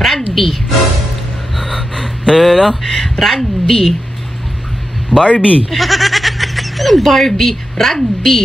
Rugby. Ano na? Rugby. Barbie. Anong Barbie? Rugby.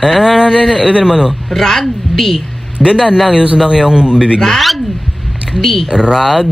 Ano, ano, ano, ano, ito naman oh. Rugby. Dandan lang, isusundan ko yung bibig mo. Rugby. Rag.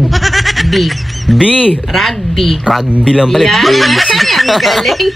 B. B. Rugby. Rugby lang pala. Yan. Basic. Ang galing.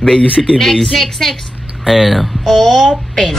Basic eh, next, basic. next, next. Ayan na. Open.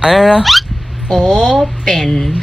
Ano na? Open.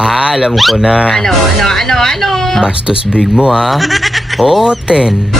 Ah, alam ko na. Ano, ano, ano, ano? Bastos big mo ha. 10.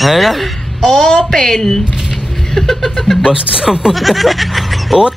Ano na? Open. Bastos mo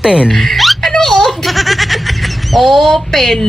10. Ano open? Open.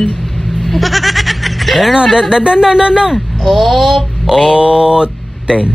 Ano na? Dan, dan, dan, dan, dan. Open. Oh, 10.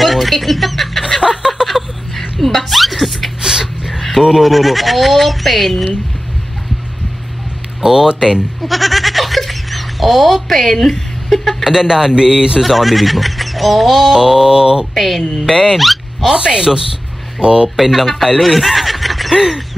Open. Bastos ka. Oh, Open. 10. Open. Ang dandahan, bi, susundan ko ang bibig mo. Oh, Open. pen. Open. Sus. Open lang pala eh.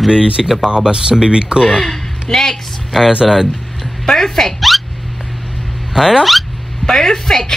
Basic na pakabastos ng bibig ko ah. Next. Ano sunod? Perfect. Ano? Perfect.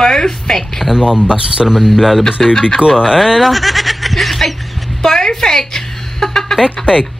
Perfect. Alam mo kung bastos na naman lalabas sa bibig ko ah. Ano na? Ay, perfect. Pek, pek.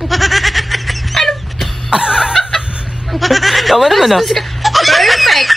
Tama naman ah. Perfect.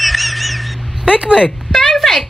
Pek, pek. Perfect.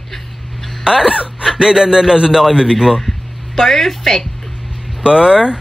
Ano? Hindi, dandan lang sundan ko yung bibig mo. Perfect. Per,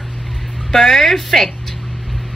Perfect.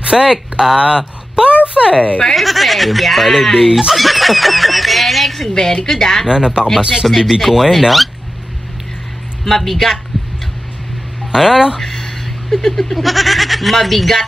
fek. Ah, perfect. Perfect. Yung Yan. pala, basic. Very good, ah. Na, napakabastos Next, ng next, bibig next, ko ngayon next. ah. Mabigat. Ano, ano? Mabigat.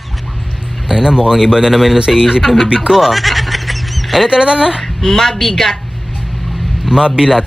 Ay na, mukhang iba na naman sa isip ng bibig ko ah. Ano, tala, tala. Mabigat. Mabilat.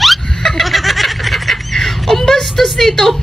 Ang bastos nito.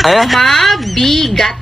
Ano? Mabigat.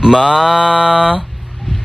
Ma...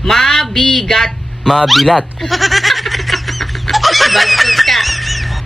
Mabigat. Mabilat.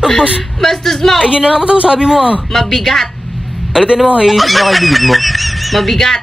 Bastos Bastos mo. ay yun na naman ito sabi mo ah. Mabigat. Alitin mo, iisip na kayo bibig mo. Mabigat.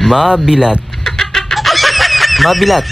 Mabilat. Mabilat.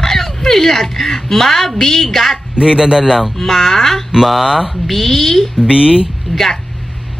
Anong bilat? Mabigat. Hindi, dandan lang. Ma. Ma... Bi. Bi... Gat.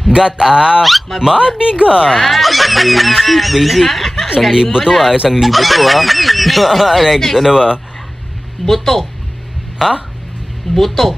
Gat, ah, Mabigat. mabigat. Basic, mabigat. basic. Isang Galing libo mo to ah, isang libo to ah. Next, next. ano ba? Buto. Ha? Buto.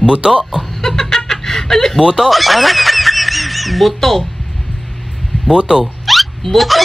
Buto? Buto? Ano? Buto. Buto. Buto.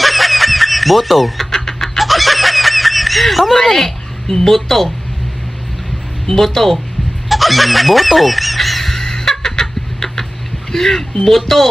Buto. Tama naman. Mali. Buto. Buto. Buto. Buto.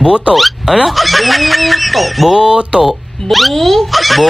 Buto. Ano? Buto. Buto. Buto. Bo.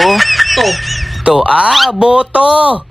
To. Ah, boto.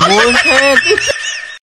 Bullshit.